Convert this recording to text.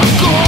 I'm gone